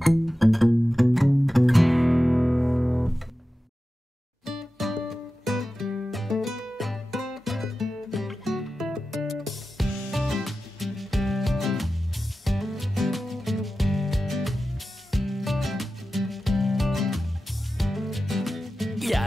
や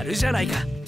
るじゃないか。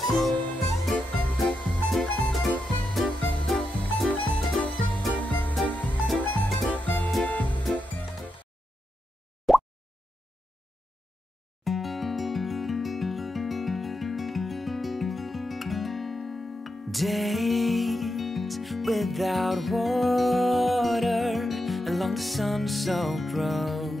Days without water along the sun-soaked road.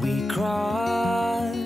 We crossed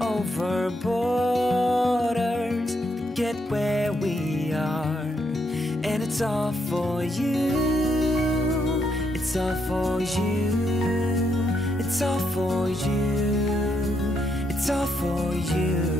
over borders to get where we are, and it's all for you. It's all for you. It's all for you. It's all for you.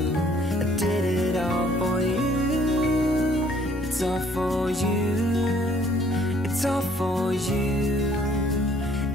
You. It's all for you.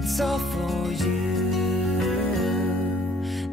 It's all for you.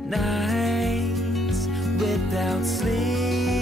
Nights without sleep.